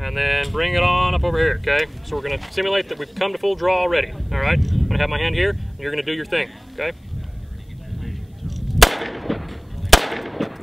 and then bring it on up over here, okay? So we're gonna simulate that we've come to full draw already, all right? I'm gonna have my hand here, and you're gonna do your thing, okay?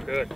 Good.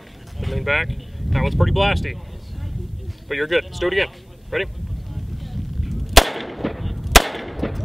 Lean back. That one's pretty blasty, but you're good. Let's do it again. Ready?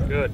Good.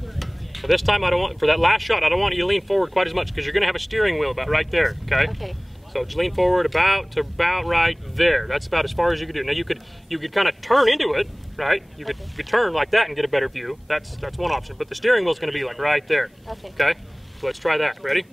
For this time, I don't want, for that last shot, I don't want you to lean forward quite as much because you're gonna have a steering wheel about right there, okay? Okay. So just lean forward about to about right there. That's about as far as you could do. Now you could you could kind of turn into it, right? You could you could turn like that and get a better view. That's that's one option. But the steering wheel's going to be like right there. Okay. Okay. So let's try that. Ready?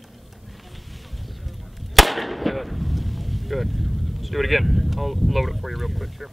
Good. Good. Let's do it again. I'll load it for you real quick here.